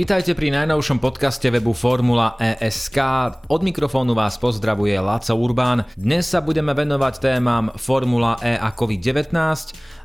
Vítajte pri najnovšom podcaste webu Formula ESK. Od mikrofónu vás pozdravuje Laco Urbán. Dnes sa budeme venovať témam Formula E a COVID-19,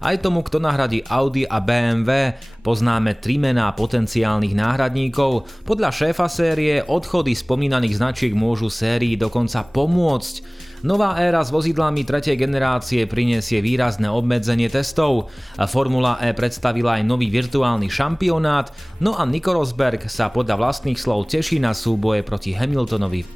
aj tomu, kto nahradí Audi a BMW. Poznáme tri mená potenciálnych náhradníkov. Podľa šéfa série odchody spomínaných značiek môžu sérii dokonca pomôcť. Nová éra s vozidlami tretej generácie prinesie výrazné obmedzenie testov. Formula E predstavila aj nový virtuálny šampionát, no a Nico Rosberg sa podľa vlastných slov teší na súboje proti Hamiltonovi v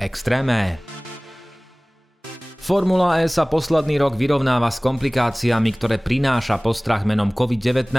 extréme. Formula E sa posledný rok vyrovnáva s komplikáciami, ktoré prináša postrach menom COVID-19.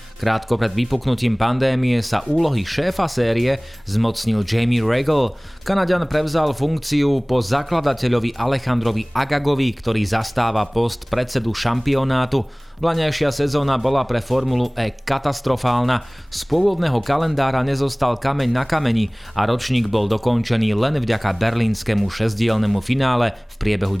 Krátko pred vypuknutím pandémie sa úlohy šéfa série zmocnil Jamie Regal. Kanadian prevzal funkciu po zakladateľovi Alejandrovi Agagovi, ktorý zastáva post predsedu šampionátu. Vlaňajšia sezóna bola pre Formulu E katastrofálna. Z pôvodného kalendára nezostal kameň na kameni a ročník bol dokončený len vďaka berlínskemu šesdielnemu finále v priebehu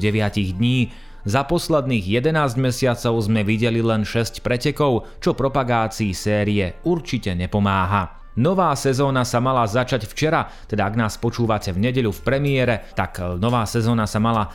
9 dní. Za posledných 11 mesiacov sme videli len 6 pretekov, čo propagácii série určite nepomáha. Nová sezóna sa mala začať včera, teda ak nás počúvate v nedeľu v premiére, tak e, nová sezóna sa mala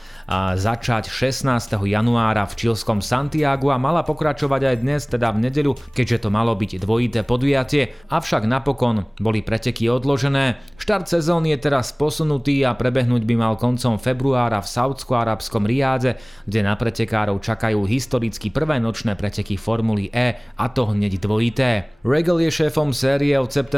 začať 16. januára v čilskom Santiagu a mala pokračovať aj dnes, teda v nedeľu, keďže to malo byť dvojité podujatie, avšak napokon boli preteky odložené. Štart sezóny je teraz posunutý a prebehnúť by mal koncom februára v saudsko-arabskom Riádze, kde na pretekárov čakajú historicky prvé nočné preteky Formuly E a to hneď dvojité. Regal je šéfom série od septembra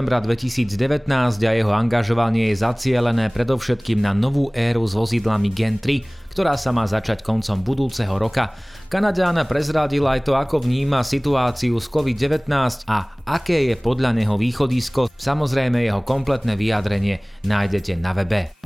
2019 a jeho angažovanie je zacielené predovšetkým na novú éru s vozidlami Gen 3, ktorá sa má začať koncom budúceho roka. Kanadian prezradil aj to, ako vníma situáciu s COVID-19 a aké je podľa neho východisko. Samozrejme jeho kompletné vyjadrenie nájdete na webe.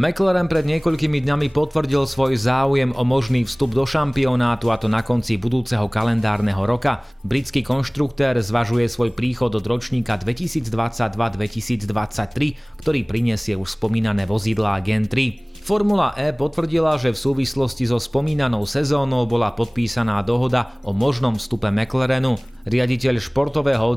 McLaren pred niekoľkými dňami potvrdil svoj záujem o možný vstup do šampionátu a to na konci budúceho kalendárneho roka. Britský konštruktér zvažuje svoj príchod od ročníka 2022-2023, ktorý prinesie už spomínané vozidlá Gen 3. Formula E potvrdila, že v súvislosti so spomínanou sezónou bola podpísaná dohoda o možnom vstupe McLarenu. Riaditeľ športového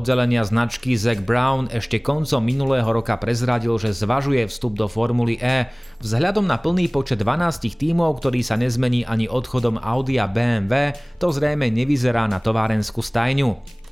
oddelenia značky Zack Brown ešte koncom minulého roka prezradil, že zvažuje vstup do Formuly E. Vzhľadom na plný počet 12 tímov, ktorý sa nezmení ani odchodom Audi a BMW, to zrejme nevyzerá na továrenskú stajňu.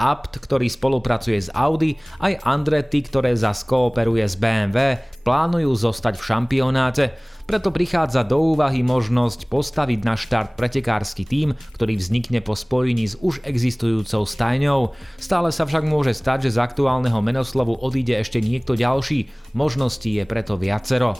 Apt, ktorý spolupracuje s Audi, aj Andretti, ktoré za skooperuje s BMW, plánujú zostať v šampionáte. Preto prichádza do úvahy možnosť postaviť na štart pretekársky tím, ktorý vznikne po spojení s už existujúcou stajňou. Stále sa však môže stať, že z aktuálneho menoslovu odíde ešte niekto ďalší. Možností je preto viacero.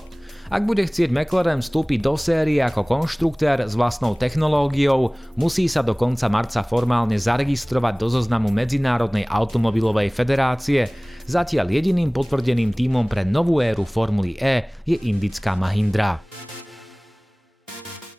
Ak bude chcieť McLaren vstúpiť do série ako konštruktér s vlastnou technológiou, musí sa do konca marca formálne zaregistrovať do zoznamu Medzinárodnej automobilovej federácie. Zatiaľ jediným potvrdeným tímom pre novú éru Formuly E je indická Mahindra.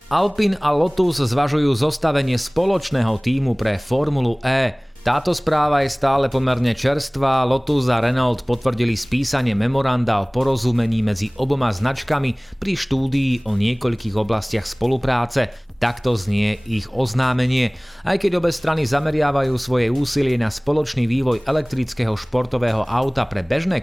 Alpine a Lotus zvažujú zostavenie spoločného týmu pre Formulu E. Táto správa je stále pomerne čerstvá, Lotus a Renault potvrdili spísanie memoranda o porozumení medzi oboma značkami pri štúdii o niekoľkých oblastiach spolupráce. Takto znie ich oznámenie. Aj keď obe strany zameriavajú svoje úsilie na spoločný vývoj elektrického športového auta pre bežné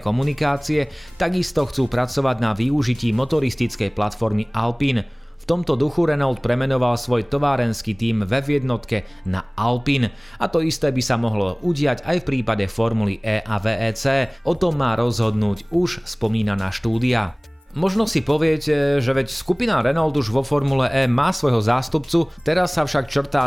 komunikácie, takisto chcú pracovať na využití motoristickej platformy Alpine. V tomto duchu Renault premenoval svoj továrenský tím ve jednotke na Alpine a to isté by sa mohlo udiať aj v prípade Formuly E a VEC, o tom má rozhodnúť už spomínaná štúdia. Možno si poviete, že veď skupina Renault už vo Formule E má svojho zástupcu, teraz sa však črtá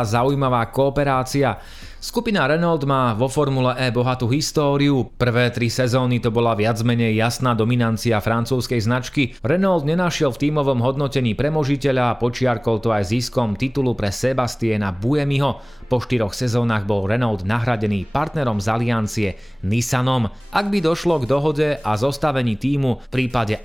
zaujímavá kooperácia. Skupina Renault má vo Formule E bohatú históriu. Prvé tri sezóny to bola viac menej jasná dominancia francúzskej značky. Renault nenašiel v tímovom hodnotení premožiteľa a počiarkol to aj ziskom titulu pre Sebastiana Buemiho. Po štyroch sezónach bol Renault nahradený partnerom z aliancie Nissanom. Ak by došlo k dohode a zostavení týmu v prípade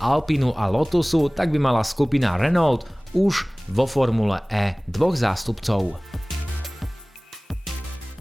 Alpinu a Lotusu, tak by mala skupina Renault už vo Formule E dvoch zástupcov.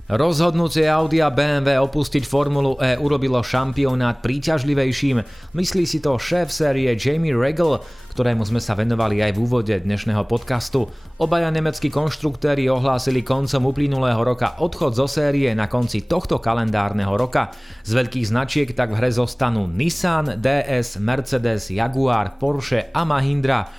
Rozhodnutie Audi a BMW opustiť Formulu E urobilo šampionát príťažlivejším. Myslí si to šéf série Jamie Regal, ktorému sme sa venovali aj v úvode dnešného podcastu. Obaja nemeckí konštruktéri ohlásili koncom uplynulého roka odchod zo série na konci tohto kalendárneho roka. Z veľkých značiek tak v hre zostanú Nissan, DS, Mercedes, Jaguar, Porsche a Mahindra.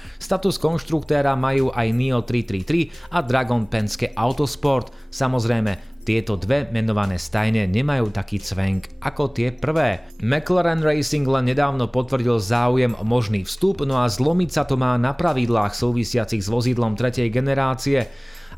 Status konštruktéra majú aj NIO 333 a Dragon Penske Autosport. Samozrejme, tieto dve menované stajne nemajú taký cvenk ako tie prvé. McLaren Racing len nedávno potvrdil záujem o možný vstup, no a zlomiť sa to má na pravidlách súvisiacich s vozidlom tretej generácie.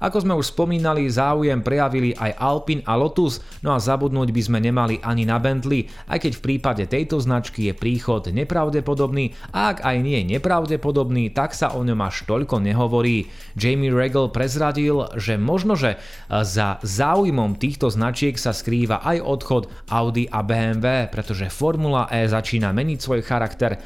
Ako sme už spomínali, záujem prejavili aj Alpine a Lotus, no a zabudnúť by sme nemali ani na Bentley, aj keď v prípade tejto značky je príchod nepravdepodobný a ak aj nie nepravdepodobný, tak sa o ňom až toľko nehovorí. Jamie Regal prezradil, že možno, že za záujmom týchto značiek sa skrýva aj odchod Audi a BMW, pretože Formula E začína meniť svoj charakter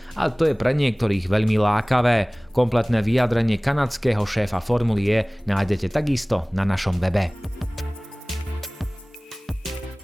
a to je pre niektorých veľmi lákavé. Kompletné vyjadrenie kanadského šéfa Formuly E nájdete takisto na našom webe.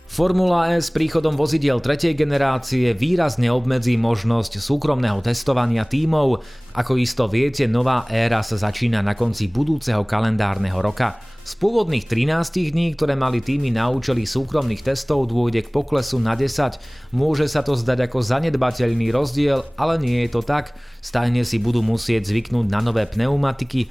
Formula E s príchodom vozidiel tretej generácie výrazne obmedzí možnosť súkromného testovania tímov. Ako isto viete, nová éra sa začína na konci budúceho kalendárneho roka. Z pôvodných 13 dní, ktoré mali týmy na účely súkromných testov, dôjde k poklesu na 10. Môže sa to zdať ako zanedbateľný rozdiel, ale nie je to tak. Stajne si budú musieť zvyknúť na nové pneumatiky,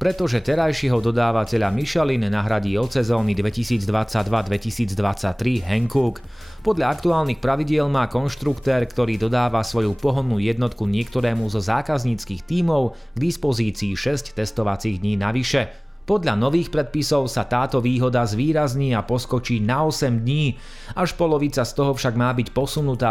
pretože terajšieho dodávateľa Michelin nahradí od sezóny 2022-2023 Hankook. Podľa aktuálnych pravidiel má konštruktér, ktorý dodáva svoju pohonnú jednotku niektorému zo zákazníckých tímov k dispozícii 6 testovacích dní navyše. Podľa nových predpisov sa táto výhoda zvýrazní a poskočí na 8 dní, až polovica z toho však má byť posunutá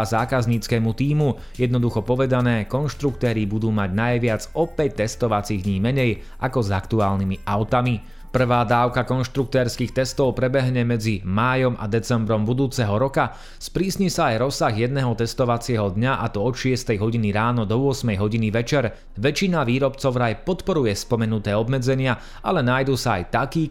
zákazníckému týmu. Jednoducho povedané, konštruktéri budú mať najviac opäť testovacích dní menej ako s aktuálnymi autami. Prvá dávka konštruktérskych testov prebehne medzi májom a decembrom budúceho roka. Sprísni sa aj rozsah jedného testovacieho dňa a to od 6 hodiny ráno do 8 hodiny večer. Väčšina výrobcov vraj podporuje spomenuté obmedzenia, ale nájdu sa aj takí,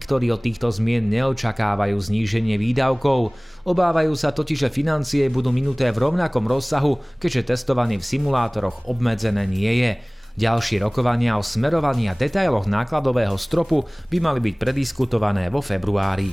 ktorí od týchto zmien neočakávajú zníženie výdavkov. Obávajú sa totiž, že financie budú minuté v rovnakom rozsahu, keďže testovanie v simulátoroch obmedzené nie je. Ďalšie rokovania o smerovaní a detailoch nákladového stropu by mali byť prediskutované vo februári.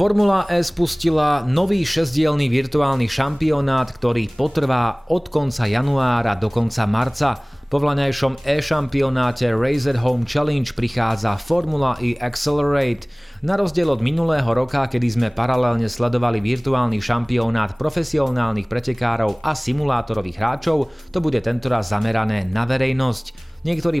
Formula E spustila nový šesdielný virtuálny šampionát, ktorý potrvá od konca januára do konca marca. Po vlaňajšom e-šampionáte Razer Home Challenge prichádza Formula E Accelerate. Na rozdiel od minulého roka, kedy sme paralelne sledovali virtuálny šampionát profesionálnych pretekárov a simulátorových hráčov, to bude tentoraz zamerané na verejnosť. Niektorí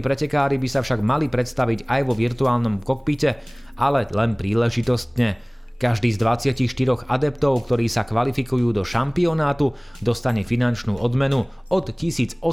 pretekári by sa však mali predstaviť aj vo virtuálnom kokpite, ale len príležitostne. Každý z 24 adeptov, ktorí sa kvalifikujú do šampionátu, dostane finančnú odmenu od 1800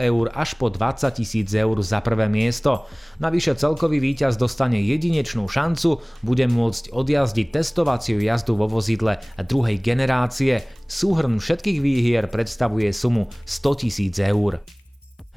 eur až po 20 000 eur za prvé miesto. Navyše celkový víťaz dostane jedinečnú šancu, bude môcť odjazdiť testovaciu jazdu vo vozidle druhej generácie. Súhrn všetkých výhier predstavuje sumu 100 000 eur.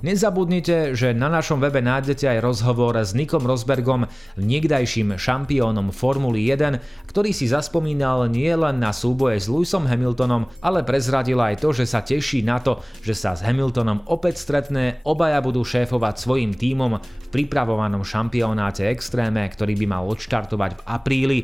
Nezabudnite, že na našom webe nájdete aj rozhovor s Nikom Rosbergom, niekdajším šampiónom Formuly 1, ktorý si zaspomínal nie len na súboje s Lewisom Hamiltonom, ale prezradil aj to, že sa teší na to, že sa s Hamiltonom opäť stretne, obaja budú šéfovať svojim tímom v pripravovanom šampionáte Extréme, ktorý by mal odštartovať v apríli.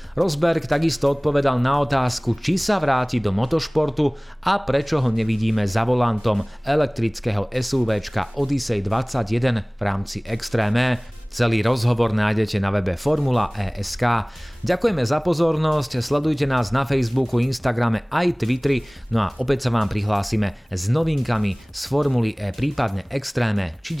Rosberg takisto odpovedal na otázku, či sa vráti do motošportu a prečo ho nevidíme za volantom elektrického SUVčka Odyssey 21 v rámci Extreme. Celý rozhovor nájdete na webe Formula ESK. Ďakujeme za pozornosť, sledujte nás na Facebooku, Instagrame aj Twitteri, no a opäť sa vám prihlásime s novinkami z Formuly E, prípadne Extréme či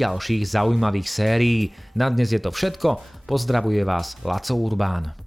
ďalších zaujímavých sérií. Na dnes je to všetko, pozdravuje vás Laco Urbán.